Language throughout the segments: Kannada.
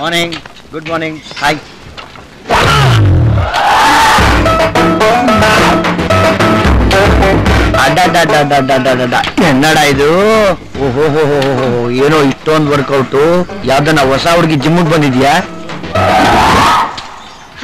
ಮಾರ್ನಿಂಗ್ ಗುಡ್ ಮಾರ್ನಿಂಗ್ ಹಾಯ್ ಅಡ್ಡ ಎನ್ನಡ ಇದು? ಓಹೋ ಏನೋ ಇಷ್ಟೊಂದು ವರ್ಕೌಟು. ಯಾವ್ದನ್ನ ಹೊಸ ಹುಡುಗಿ ಜಿಮ್ಗೆ ಬಂದಿದ್ಯಾ?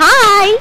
ಹಾಯ್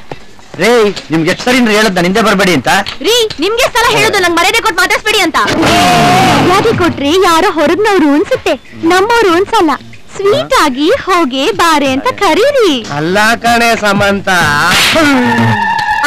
ರೇ ನಿಮ್ಗೆ ಎಷ್ಟು ಸರಿ ಹೇಳದ್ ನಾನು ಹಿಂದೆ ಬರಬೇಡಿ ಅಂತ. ರೀ ನಿಮ್ಗೆ ಸಲ ಹೇಳುದು? ನಂಗೆ ಮರ್ಯಾದೆ ಕೊಟ್ಟು ಮಾತಾಡ್ಸ್ಬೇಡಿ ಅಂತ. ಮರ್ಯಾದೆ ಕೊಟ್ರಿ ಯಾರೋ ಹೊರಗ್ನವ್ರು ಅನ್ಸುತ್ತೆ. ನಮ್ಮವ್ರು ಅನ್ಸಲ್ಲ. ಸ್ವೀಟ್ ಆಗಿ ಹೋಗಿ ಬಾರೆ ಅಂತ ಕರೀರಿ. ಅಲ್ಲ ಕಣೆ ಸಮಂತ.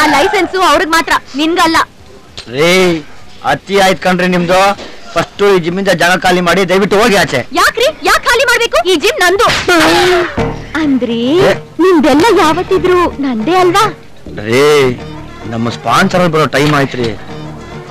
ಆ ಲೈಸೆನ್ಸ್ ಅವ್ರಿಗೆ ಮಾತ್ರ ನಿನ್ಗಲ್ಲ ರೇ ಅತಿ ಆಯ್ತು ಕಣ್ರಿ ನಿಮ್ದು. ಫಸ್ಟ್ ಈ ಜಿಮ್ಮಿಂದ ಜಾಗ ಖಾಲಿ ಮಾಡಿ ದಯವಿಟ್ಟು ಹೋಗಿ ಆಚೆ. ಯಾಕ್ರಿ? ಯಾಕೆ ಖಾಲಿ ಮಾಡ್ಬೇಕು? ಈ ಜಿಮ್ ನಂದು. ಅಂದ್ರೆ ನಿಮ್ದೆಲ್ಲ ಯಾವತ್ತಿದ್ರು ನಂದೇ ಅಲ್ವಾ? ರೇ ನಮ್ಮ ಸ್ಪಾನ್ಸರ್ ಬರೋ ಟೈಮ್ ಆಯ್ತ್ರಿ.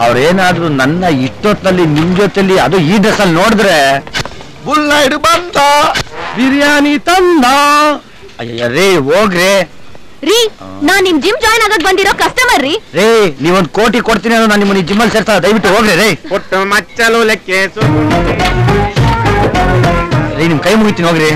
ಅವ್ರೇನಾದ್ರೂ ನನ್ನ ಇಷ್ಟೊತ್ತಲ್ಲಿ ನಿಮ್ ಜೊತೆಲಿ ಅದು ಈ ಡ್ರೆಸ್ ಅಲ್ಲಿ ನೋಡಿದ್ರೆ ಬುಲ್ಲೈಡ್ ಬಂದ ಬಿರಿಯಾನಿ ತಂದ. ರೇ ಹೋಗ್ರಿ. ರೀ ನಾನ್ ನಿಮ್ ಜಿಮ್ ಜಾಯ್ನ್ ಆಗಕ್ ಬಂದಿರೋ ಕಸ್ಟಮರ್ ರೀ. ರೇ ನೀವೊಂದ್ ಕೋಟಿ ಕೊಡ್ತೀನಿ ಅನ್ನೋ ನಾನು ನಿಮ್ಮನ್ನ ಜಿಮ್ಮಲ್ಲಿ ಸೇರ್ತಾ ದಯವಿಟ್ಟು ಹೋಗ್ರಿ ರೇ. ಪುಟ್ಟು ಮಚ್ಚಲು ಲೆಕ್ಕೆ ರೇ ನಿಮ್ ಕೈ ಮುಗಿತೀನಿ ಹೋಗ್ರಿ.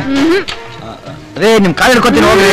ರೇ ನಿಮ್ ಕಾಲ್ ಹಿಡ್ಕೊತೀನಿ ಹೋಗ್ರಿ.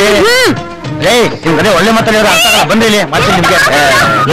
ರೇ ಇವ್ರೆ ಒಳ್ಳೆ ಮಾತಾಡಿದ್ರೆ ಅರ್ಥ ಆಗಲ್ಲ ಬಂದ್ರಿ ಇಲ್ಲಿ ಮತ್ತೆ ನಿಮ್ಗೆ.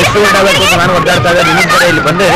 ಎಷ್ಟು ಗಂಟೆ ಆಗಬೇಕು ನಾನು ಒದ್ದಾಡ್ತಾ ಇದ್ದೆ. ನಿಮ್ಮ ಕಡೆ ಇಲ್ಲಿ ಬಂದ್ರಿ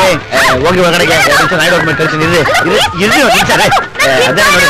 ಹೋಗಿ ಒಳಗಡೆಗೆ ನಾಯ್ಡು ಹೋಗ್ಬೇಕು ಕಳ್ತೀನಿ ಇರ್ರಿ ಇರ್ರಿ ಒಂದು ಅದೇ ನೋಡಿ.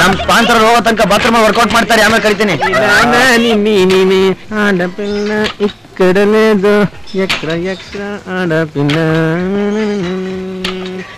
ನಮ್ ಪಾಂತರ ಹೋಗೋ ತನಕ ಬಾತ್ರೂಮ್ ವರ್ಕೌಟ್ ಮಾಡ್ತಾರೆ ಆಮೇಲೆ ಕರಿತೀನಿ. ಆಡಪಿಲ್ಲ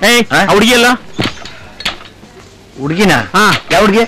ಏಯ್ ಹುಡುಗಿ ಅಲ್ಲ? ಹುಡುಗಿನ? ಹಾ. ಯಾವ ಹುಡುಗಿ?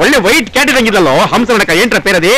ಒಳ್ಳೆ ವೈಟ್ ಕ್ಯಾಟರಿಂಗ್ ಇದಲ್ಲೋ ಹಂಸನಕ ಏನ್ರ ಪೇರದೆ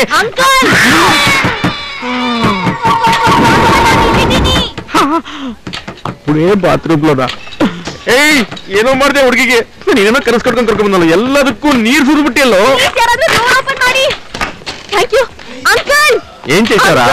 అప్పుడే బాత్రూమ్లో రా ఏయ్ ಏನೋ ಮಾಡಿದೆ ಹುಡುಗಿಗೆ ನೀನೇನೋ ಕನಸು ಕಟ್ಕೊಂಡು ಕರ್ಕೊಂಡ್ ಬಂದಲ್ಲ ಎಲ್ಲದಕ್ಕೂ ನೀರ್ ಸುರಿಬಿಟ್ಟಿಯಲ್ಲೋ ఏం చేశారా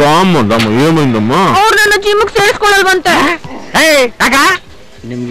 దామ్మ దామ్మ ఏమైందమ్మా ಅವ್ರು ನನ್ನ ಜಿಮ್ಗೆ ಸೇರಿಸ್ಕೊಳ್ಳಲ್ವಂತೆ ಏಯ್ ಕಾಕ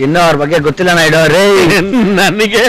ಇನ್ನೂ ಅವ್ರ ಬಗ್ಗೆ ಗೊತ್ತಿಲ್ಲ ನಾಯ್ಡು ಅವ್ರಿ ನನಗೆ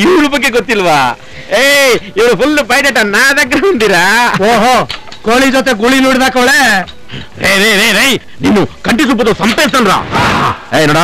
ಇವ್ರ ಬಗ್ಗೆ ಗೊತ್ತಿಲ್ವಾ? ಏಯ್ ಇವ್ರು ಫುಲ್ ಪೈಡೇಟ ನಾ ದಗ್ರ ಬಂದಿರಾ ಓಹೋ ಕೋಳಿ ಜೊತೆ ಗುಳಿ ನೋಡಿದಾಕೋಳೆ ರೇ ರೇ ರೇ ರೇ ನೀನು ಕಂಟಿ ಸುಬ್ಬದು ಸಂಪೇಸ್ತನ್ರ ಏ ನೋಡ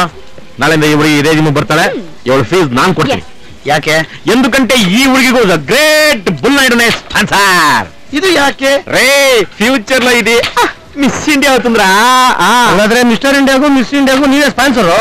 ನಾಳೆಯಿಂದ ಇವಳಿಗೆ ಇದೇ ಜಿಮ್ ಬರ್ತಾಳೆ. ಇವಳ ಫೀಸ್ ನಾನ್ ಕೊಡ್ತೀನಿ. ಯಾಕೆ? ಎಂದು ಗಂಟೆ ಈ ಹುಡುಗಿಗೂ ದ ಗ್ರೇಟ್ ಬುಲ್ ನೈಡನ್ ಸ್ಪಾನ್ಸರ್ ಇದು ಯಾಕೆ? ರೇ ಫ್ಯೂಚರ್ ಲೋ ಇದೆ. ಮಿಸ್ ಇಂಡಿಯಾ ಹೋತಂದ್ರ ಹಾಗಾದ್ರೆ ಮಿಸ್ಟರ್ ಇಂಡಿಯಾಗೂ ಮಿಸ್ ಇಂಡಿಯಾಗೂ ನೀವೇ ಸ್ಪಾನ್ಸರು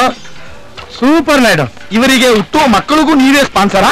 ಸೂಪರ್ ನಾಯ್ಡು ಇವರಿಗೆ ಹುಟ್ಟುವ ಮಕ್ಕಳಿಗೂ ನೀವೇ ಸ್ಪಾನ್ಸರಾ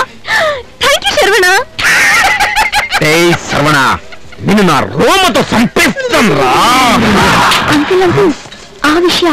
ಥ್ಯಾಂಕ್ ಯು ಶರವಣ ಏಯ್ ಶ್ರವಣ నిన్ను నా రోమతో సంపేస్తాన్రా ಅಂಕಲ್ ಅಂಕಲ್ ಆ ವಿಷಯ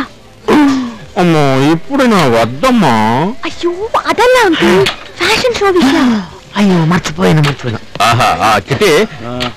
అమ్మో ఇప్పుడు నా వద్దమ్మా ಅಯ್ಯೋ ಅದಲ್ಲ ಅಂಕಲ್ ಫ್ಯಾಷನ್ ಶೋ ವಿಷಯ ಅಯ್ಯೋ ಮರ್ಚಿಪೋಯ್ನ ಮರ್ಚಿಪೋಯ್ನ ಆಹಾ ಆ ಕಿಟಿ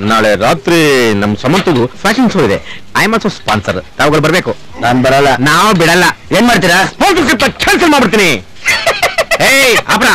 ನಾಳೆ ರಾತ್ರಿ ನಮ್ ಸಮಂತದು ಫ್ಯಾಷನ್ ಶೋ ಇದೆ. ಐ ಆಮ್ ಆಲ್ಸೋ ಸ್ಪಾನ್ಸರ್ ತಾವುಗಳು ಬರಬೇಕು? ನಾನ್ ಬರಲ್ಲ. ನಾವು ಬಿಡಲ್ಲ. ಏನ್ ಮಾಡ್ತೀರಾ? ಸ್ಪಾನ್ಸರ್ಶಿಪ್ ಕ್ಯಾನ್ಸಲ್ ಮಾಡ್ಬಿಡ್ತೀನಿ. ಏಯ್ ಅಪ್ರ